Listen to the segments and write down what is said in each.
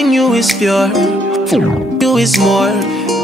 loving you is pure, you is more.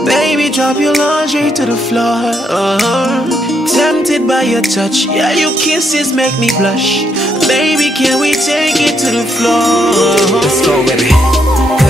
Baby, drop your laundry to the floor. Oh, tempted by your touch, yeah, your kisses make me blush. Baby, can we take it to the floor? Let's go, baby.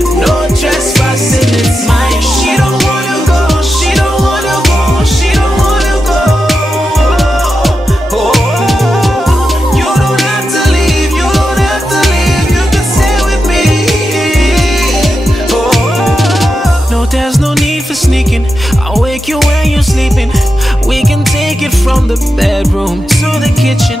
bedroom to the kitchen.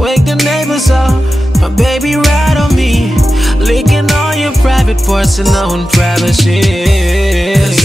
Wake the neighbors up. My baby ride on me. Licking all your private parts and own private shit.